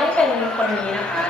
ต้องเป็นคนนี้นะคะ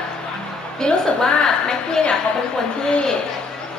นี่รู้สึกว่าแม็กกี้เนี่ยเขาเป็นคนที่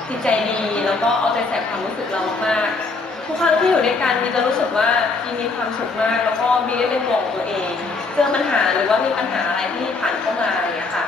จิตใจดีแล้วก็เอาใจใส่ความรู้สึกเรามากๆทุกครั้งที่อยู่ด้วยกันมีจะรู้สึกว่ามีมีความสุขมาก แล้วก็มีได้เป็นตัวของตัวเอง เจอปัญหาหรือว่ามีปัญหาอะไรที่ผ่านเข้ามาอย่างเงี้ยค่ะ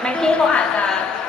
แม็กกี้เขาอาจจะ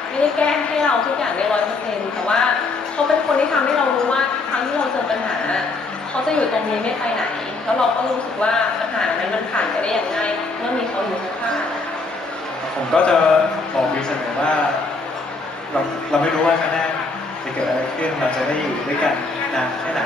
ไม่ได้แก้ให้เราทุกอย่างได้ร้อยเปอร์เซ็นต์แต่ว่าเขาเป็นคนที่ทำให้เรารู้ว่าครั้งที่เราเจอปัญหา เขาจะอยู่ตรงนี้ไม่ไปไหน แล้วเราก็รู้สึกว่าปัญหานั้นมันผ่านไปได้อย่างง่าย เมื่อมีเขาอยู่ข้างผมก็จะบอกวีเสมอว่าเราเราไม่รู้ว่าข้างหน้าจะเกิดอะไรขึ้นเราจะได้อยู่ด้วยกันนานแค่ไหน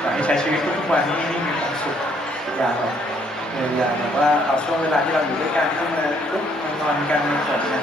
อยากให้ใช้ชีวิตทุกๆวันนี้ให้มีความสุขอย่าแบบเอย่าแบบว่าเอาช่วงเวลาที่เราอยู่ด้วยกันเข้ามาลุกมานอนกันมาสนกัน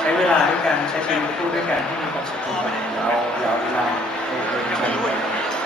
ใช้เวลาด้วยกันใช้ชีวิตคู่ด้วยกันให้มีความสุขทุกวันเอาอย่าเอาเวลาไปไปไป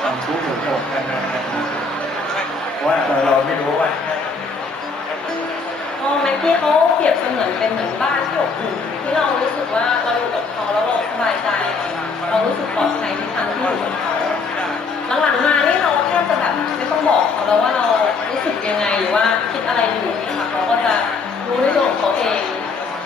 ความทุกข์หรือโกรธกันนะเพราะว่าเราเราไม่รู้ว่า ก็แม็กกี้เขาเปรียบเสมือนเป็นเหมือนบ้านที่อบอุ่นที่เรารู้สึกว่าเราอยู่กับเขาแล้วเราสบายใจ เรารู้สึกปลอดภัยทุกครั้งที่อยู่กับเขาหลังๆมานี่เราแทบจะแบบไม่ต้องบอกเขาแล้วว่าเรารู้สึกยังไงหรือว่าคิดอะไรอยู่นะคะเขาก็จะรู้ในตัวของเขาเอง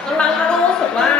จนบางครั้งเรารู้สึกว่า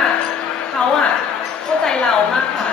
เขาอะเข้าใจเรามากกว่า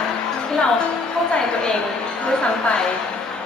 ที่เราเข้าใจตัวเองด้วยซ้ำไป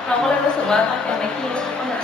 เราก็เลยรู้สึกว่าต้องเป็นแม็กกี้เท่านั้น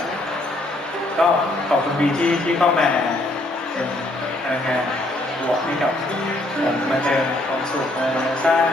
ก็ขอบคุณบีที่ที่เข้ามา เป็นพลังงานบวกให้กับผมมาเจอความสุขมาสร้าง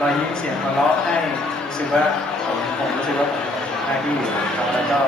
รอยยิ้มเสียงหัวเราะให้รู้สึกว่าผมผมรู้สึกว่าผมมีหน้าที่อยู่กับแล้วก็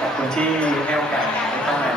ขอบคุณที่ให้โอกาสได้เข้ามา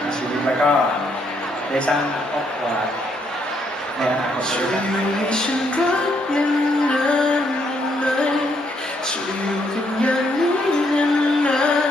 ในชีวิตแล้วก็ได้สร้างครอบครัวในอนาคตช่ด้วยอยู่ให้ฉันรักยังนานไหมช่วยอยู่กันอย่างนี้นาน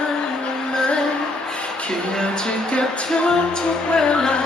แค่อยากจะเก็บทุกทุกเวลา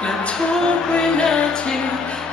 และทุกวินาที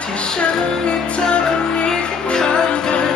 ที่ฉันมีเธอคนนี้ข้างๆกัน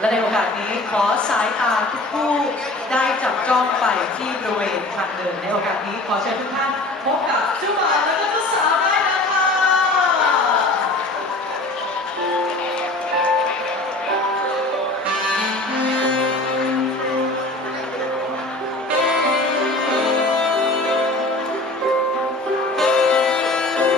และในโอกาสนี้ขอสายตาทุกคู่ได้จับจ้องไปที่บริเวณทางเดิน ในโอกาสนี้ขอเชิญทุกท่านพบกับเจ้าบ่าและก็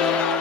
เ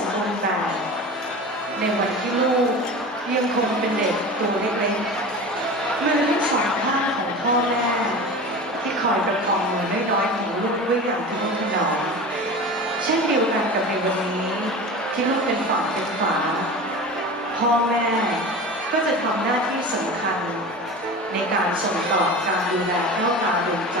ในการส่งต่อการดูแลเพื่อการดวงใจ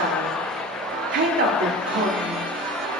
ให้กับบุคคล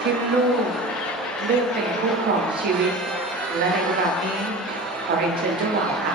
ที่ลูกเลือกเป็นผู้ครองชีวิต และในโอกาสนี้ขอเรียนเชิญเจ้าหลาวค่ะ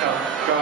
ครับก็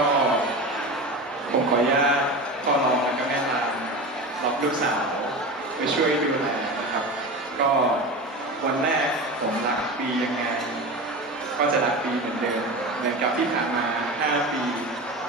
ผมขออนุญาตพ่อรองและก็แม่ตามรับลูกสาวไปช่วยดูแลนะครับ ก็วันแรกผมรักปียังไง ก็จะรักปีเหมือนเดิมเหมือนกับที่ผ่านมา 5 ปี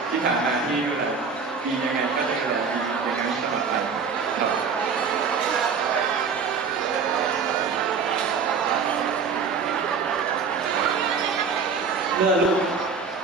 ที่ผ่านมาที่ดูแลปียังไงก็จะดูแลปีอย่างนั้นตลอดไปครับเมื่อลูก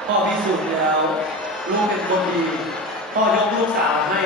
พ่อพิสูจน์แล้ว ลูกเป็นคนดี พ่อยกลูกสาวให้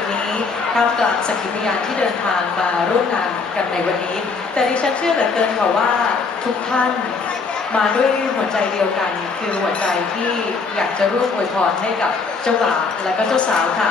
วันนี้ท่ามกลางสักขีพยานที่เดินทางมาร่วมงานกันในวันนี้ แต่ดิฉันเชื่อเหลือเกินค่ะว่าทุกท่านมาด้วยหัวใจเดียวกัน คือหัวใจที่อยากจะร่วมอวยพรให้กับเจ้าบ่าวและก็เจ้าสาวค่ะ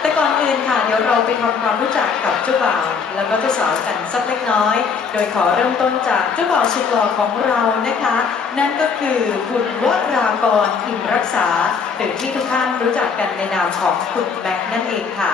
แต่ก่อนอื่นค่ะ เดี๋ยวเราไปทำความรู้จักกับเจ้าบ่าวแล้วก็เจ้าสาวกันสักเล็กน้อย โดยขอเริ่มต้นจากเจ้าบ่าวสุดหล่อของเรานะคะ นั่นก็คือคุณวรากรอิมรักษาหรือที่ทุกท่านรู้จักกันในนามของคุณแม็กซ์นั่นเองค่ะ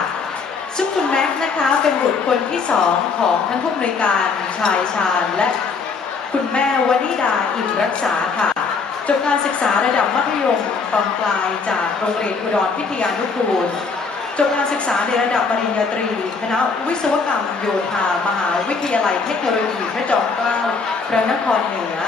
ซึ่งคุณแม็กนะคะเป็นบุตรคนที่สองของท่านผู้อำนวยการชายชาญและคุณแม่วนิดาอิมรักษาค่ะจบการศึกษาระดับมัธยมตอนปลายจากโรงเรียนอุดรพิทยานุกูล จบการศึกษาในระดับปริญญาตรีคณะวิศวกรรมโยธามหาวิทยาลัยเทคโนโลยีพระจอมเกล้าพระนครเหนือ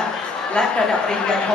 และระดับปริญญาโท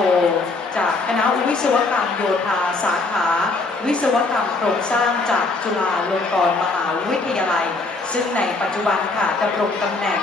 จากคณะวิศวกรรมโยธาสาขา วิศวกรรมโครงสร้างจากจุฬาลงกรณ์มหาวิทยาลัย ซึ่งในปัจจุบันค่ะดำรงตำแหน่ง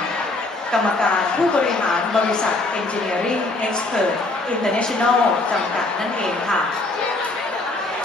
กรรมการผู้บริหารบริษัท Engineering Expert International จำกัดนั่นเองค่ะ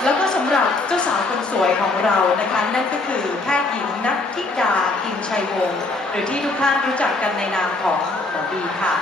แล้วก็สำหรับเจ้าสาวคนสวยของเรานะคะนั่นก็คือแพทย์หญิงนัทธิดาอินชัยวงศ์หรือที่ทุกท่านรู้จักกันในนามของหมอบีค่ะ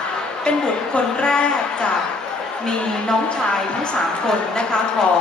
เป็นบุตรคนแรกจากมีน้องชายทั้งสามคนนะคะของ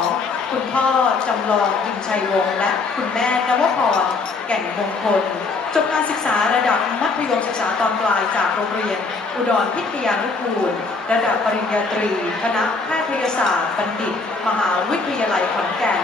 คุณพ่อจำลองอินชัยวงศ์และคุณแม่นวพรแก่นมงคล จบการศึกษาระดับมัธยมศึกษาตอนปลายจากโรงเรียน อุดรพิทยานุกูล ระดับปริญญาตรี คณะแพทยศาสตร์ บัณฑิต มหาวิทยาลัยขอนแก่น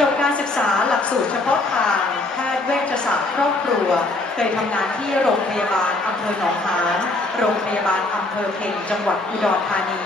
จบการศึกษาหลักสูตรเฉพาะทางแพทย์เวชศาสตร์ครอบครัว เคยทำงานที่โรงพยาบาลอำเภอหนองหานโรงพยาบาลอำเภอเพ็ญจังหวัดอุดรธานี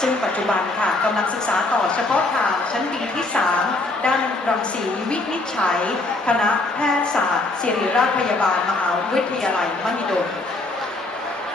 ซึ่งปัจจุบันค่ะกำลังศึกษาต่อเฉพาะทางชั้นปีที่ 3 ด้านรังสีวินิจฉัย คณะแพทยศาสตร์ศิริราชพยาบาลมหาวิทยาลัยมหิดล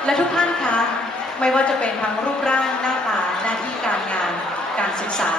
และทุกท่านคะไม่ว่าจะเป็นทั้งรูปร่างหน้าตาหน้าที่การงานการศึกษา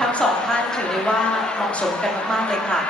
ทั้งสองท่านถือได้ว่าเหมาะสมกันมากๆเลยค่ะ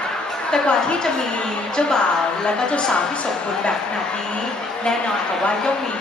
แต่กว่าที่จะมีเจ้าบ่าวและก็เจ้าสาวที่สมบูรณ์แบบขนาดนี้ แน่นอนค่ะว่าย่อมมี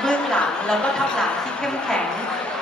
เบื้องหลังแล้วก็ทับหลังที่เข้มแข็ง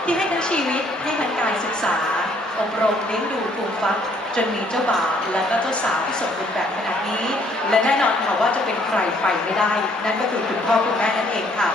ที่ให้ทั้งชีวิตให้ทั้งการศึกษาอบรมเลี้ยงดูปลูกฟักจนมีเจ้าบ่าวและก็เจ้าสาวที่สมบูรณ์แบบขนาดนี้ และแน่นอนค่ะว่าจะเป็นใครไปไม่ได้ นั่นก็คือคุณพ่อคุณแม่นั่นเองค่ะ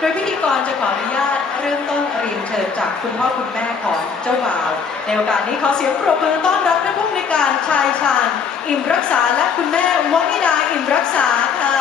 โดยพิธีกรจะขออนุญาตเริ่มต้นเรียนเชิญจากคุณพ่อคุณแม่ของเจ้าบ่าว ในโอกาสนี้ขอเสียงปรบมือต้อนรับท่านผู้ในการชายชาญ อิ่มรักษาและคุณแม่วมิดาอิ่มรักษาค่ะ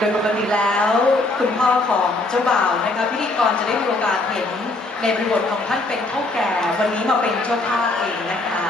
โดยปกติแล้วคุณพ่อของเจ้าบ่าวนะคะพิธีกรจะได้มีโอกาสเห็นในบริบทของท่านเป็นเท่าแก่ วันนี้มาเป็นเจ้าภาพเองนะคะ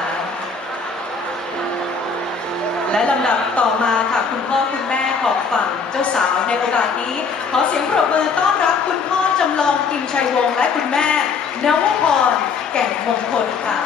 และลำดับต่อมาค่ะคุณพ่อคุณแม่ของฝั่งเจ้าสาวในโอกาสนี้ ขอเสียงปรบมือต้อนรับคุณพ่อจำลองกิมชัยวงศ์และคุณแม่นวพรแก่นมงคลค่ะ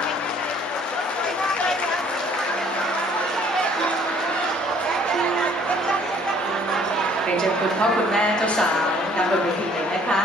นเชิญคุณพ่อคุณแม่เจ้าสาวนำบนเวทีเลยนะคะ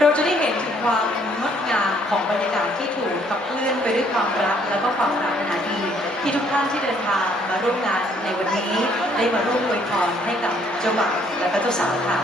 เราจะได้เห็นถึงความงดงามของบรรยากาศที่ถูกขับเคลื่อนไปด้วยความรักและก็ความปรารถนาดี ที่ทุกท่านที่เดินทางมาร่วมงานในวันนี้ได้มาร่วมอวยพรให้กับเจ้าบ่าวและก็เจ้าสาวค่ะ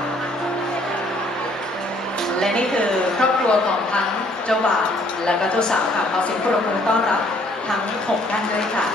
และนี่คือครอบครัวของทั้งเจ้าบ่าวและก็เจ้าสาวค่ะขอเสียงปรบมือต้อนรับทั้งหกท่านด้วยค่ะ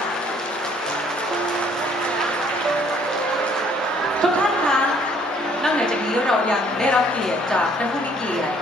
เหนือจากนี้เรายังได้รับเกียรติจากท่านผู้มีเกียรติ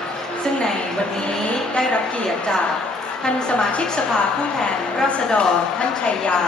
ซึ่งในวันนี้ได้รับเกียรติจากท่านสมาชิกสภาผู้แทนราษฎรท่านชัยยา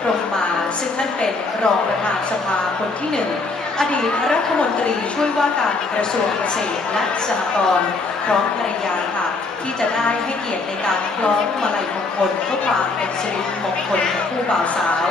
พรมมา ซึ่งท่านเป็นรองประธานสภาคนที่หนึ่งอดีตรัฐมนตรีช่วยว่าการกระทรวงเกษตรและสหกรณ์พร้อมภรรยาค่ะ ที่จะได้ให้เกียรติในการคล้องมาลัยมงคลเพื่อความเป็นสิริมงคลของผู้บ่าวสาว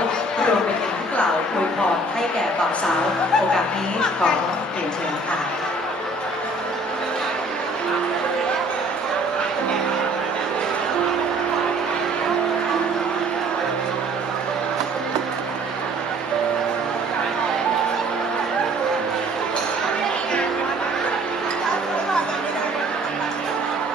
รวมไปถึง กล่าวอวยพรให้แก่บ่าวสาวโอกาสนี้ขอเรียนเชิญค่ะ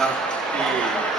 ครับที่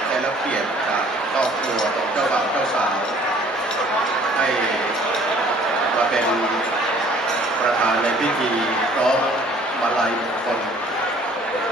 ได้รับเกียรติจากครอบครัวของเจ้าบ่าวเจ้าสาว ให้มาเป็นประธานในพิธีร้องมาลัยมงคล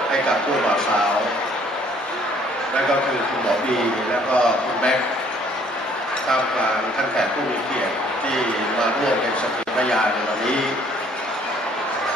ให้กับผู้บ่าวสาวนั่นก็คือคุณหมอบีแล้วก็คุณแม็กซ์ท่ามกลางท่านแขกผู้มีเกียรติที่มาร่วมเป็นสักขีพยานในวันนี้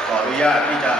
ขออนุญาตที่จะ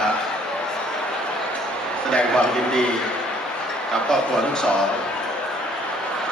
แสดงความยินดี กับครอบครัวทั้งสอง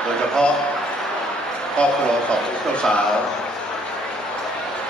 โดยเฉพาะครอบครัวของเจ้าสาว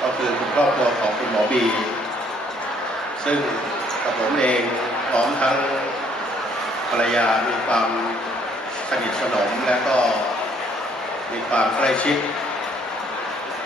ก็คือคุณครอบครัวของคุณหมอบี ซึ่งกับผมเองพร้อมทั้งภรรยามีความสนิทสนมและก็มีความใกล้ชิด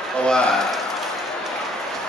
เพราะว่า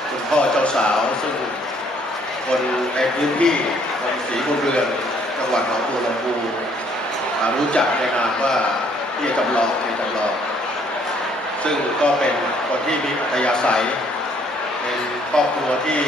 คุณพ่อเจ้าสาวซึ่งคนในพื้นที่คนศรีบุญเรือง จังหวัดหนองบัวลำพูรู้จักในนามว่าพี่จำลองพี่จำลอง ซึ่งก็เป็นคนที่มีอัธยาศัย เป็นครอบครัวที่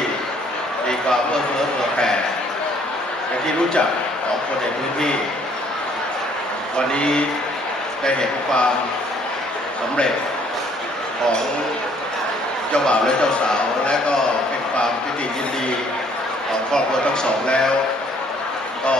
มีความเอื้อเฟื้อเผื่อแผ่เป็นที่รู้จักของคนในพื้นที่ วันนี้ได้เห็นความสำเร็จของเจ้าบ่าวและเจ้าสาว และก็เป็นความพิธียินดีของครอบครัวทั้งสองแล้ว ก็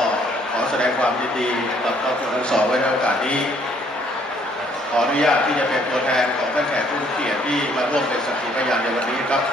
ขอแสดงความยินดีกับครอบครัวทั้งสองไว้ในโอกาสนี้ ขออนุญาตที่จะเป็นตัวแทนของท่านแขกผู้เกียรติที่มาร่วมเป็นสักขีพยานในวันนี้ครับ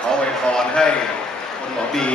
ขออวยพรให้คุณหมอบี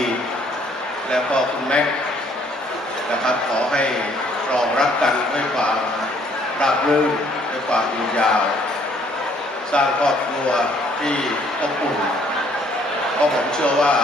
แล้วก็คุณแม็กนะครับ ขอให้รองรักกันด้วยความราบรื่นด้วยความยืนยาว สร้างครอบครัวที่อบอุ่นเพราะผมเชื่อว่า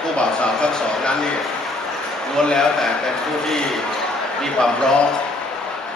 ผู้บ่าวสาวทั้งสองนั้นนี่ ล้วนแล้วแต่เป็นผู้ที่มีความพร้อม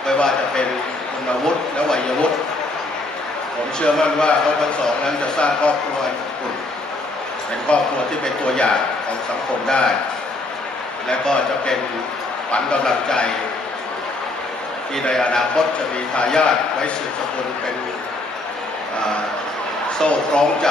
ไม่ว่าจะเป็นคุณวุฒิและวัยวุฒิผมเชื่อมั่นว่าเขาทั้งสองนั้นจะสร้างครอบครัวอุ่นเป็นครอบครัวที่เป็นตัวอย่างของสังคมได้ และก็จะเป็นขวัญกำลังใจ ที่ในอนาคตจะมีทายาทไว้สืบสกุลเป็นโซ่คล้องใจ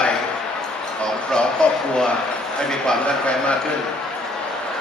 ของครอบครอบครัวให้มีความรักแฟนมากขึ้น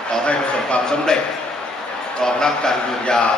ขอให้ประสบความสำเร็จรองรับการยืนยาว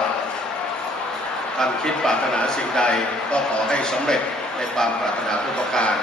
ท่านคิดปรารถนาสิ่งใดก็ขอให้สำเร็จในความปรารถนาทุกประการ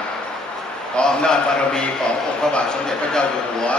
ขออำนาจบารมีขององค์พระบาทสมเด็จพระเจ้าอยู่หัว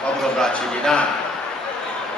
พระบรมราชินีนาถ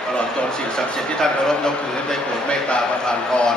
ตลอดจนสิ่งศักดิ์สิทธิ์ที่ท่านเคารพนับถือได้โปรดเมตตาประทานพร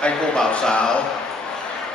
ให้ผู้บ่าวสาว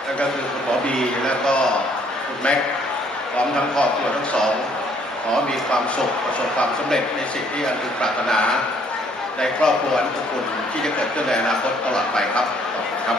นั่นก็คือคุณหมอบีและก็คุณแม็กพร้อมทั้งครอบครัวทั้งสอง ขอมีความสุขประสบความสำเร็จในสิ่งที่อันพึงปรารถนา ในครอบครัวอันอบอุ่นที่จะเกิดขึ้นในอนาคตตลอดไปครับขอบคุณครับ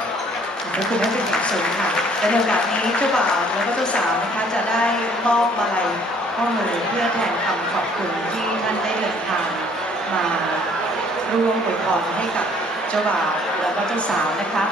ขอบคุณท่านเป็นอย่างสูงค่ะและในโอกาสนี้เจ้าบ่าวแล้วก็เจ้าสาวนะคะจะได้มอบมาลัยข้อมือเพื่อแทนคำขอบคุณที่ท่านได้เดินทางมาร่วมอวยพรให้กับเจ้าบ่าวแล้วก็เจ้าสาวนะคะ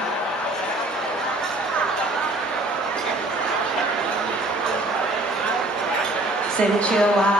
เซึ่งเชื่อว่า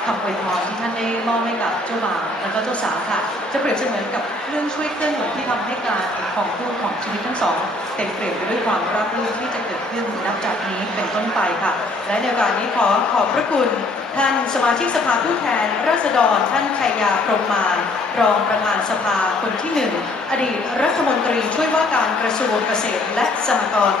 คำอวยพรที่ท่านได้มอบให้กับเจ้าบ่าวแล้วก็เจ้าสาวค่ะ จะเปรียบเสมือนกับเครื่องช่วยเคลื่อนหนุนที่ทำให้การของคู่ของชีวิตทั้งสองเต็มเปลี่ยนไปด้วยความราบรื่นที่จะเกิดขึ้นนับจากนี้เป็นต้นไปค่ะ และในโอกาสนี้ขอขอบพระคุณท่านสมาชิกสภาผู้แทน ราษฎรท่านชัยยาพรหมมานรองประธานสภาคนที่หนึ่งอดีตรัฐมนตรีช่วยว่าการกระทรวงเกษตรและสหกรณ์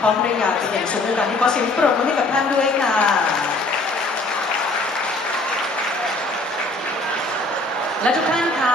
พร้อมภรรยาเป็นอย่างสูงในการที่ขอเสียงปรบมือให้กับท่านด้วยค่ะ และทุกท่านคะ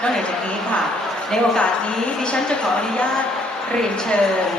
นอกเหนือจากนี้ค่ะ ในโอกาสนี้ดิฉันจะขออนุญาตเรียนเชิญ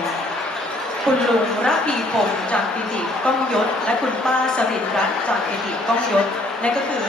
คุณลุงระพีพงศ์จากปิติก้องยศ และคุณป้าสรินรัตน์จากปิติก้องยศนั่นก็คือ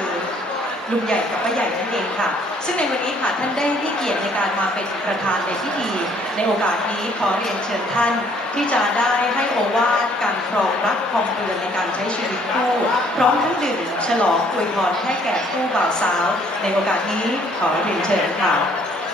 ลุงใหญ่กับป้าใหญ่นั่นเองค่ะ ซึ่งในวันนี้ค่ะท่านได้ให้เกียรติในการมาเป็นประธานในพิธี ในโอกาสนี้ขอเรียนเชิญท่าน ที่จะได้ให้โอวาทการครองรักครองเรือนในการใช้ชีวิตคู่ พร้อมทั้งดื่มฉลองอวยพรให้แก่คู่บ่าวสาว ในโอกาสนี้ขอเรียนเชิญค่ะ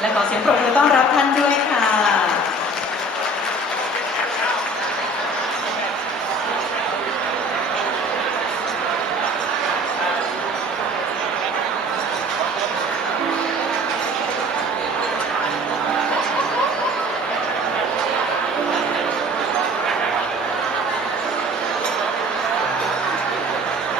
และขอเสียงปรบมือต้อนรับท่านด้วยค่ะ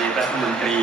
ดีรัฐมนตรี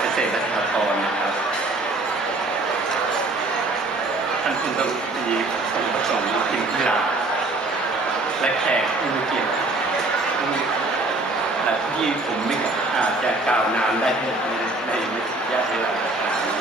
เกษตรและสหกรณ์นะครับ ท่านคุณตรีสมประสงค์พิมพิลาและแขกผู้มีเกียรติและที่ผมไม่อาจจะกล่าวนามได้ในในระยะเวลาต่างๆนี้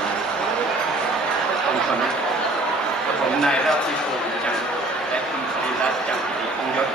ผมขอนะผมนายราชพิพงศ์จังและคุณปริรัตน์จังปิติพงษ์ยศ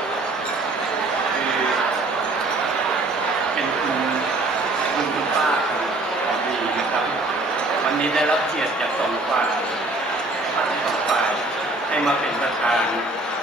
วันนี้ได้รับเกียรติจากสองฝ่ายทั้งสองฝ่ายให้มาเป็นประธาน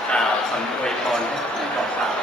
กล่าวคำอวยพรให้กับสาว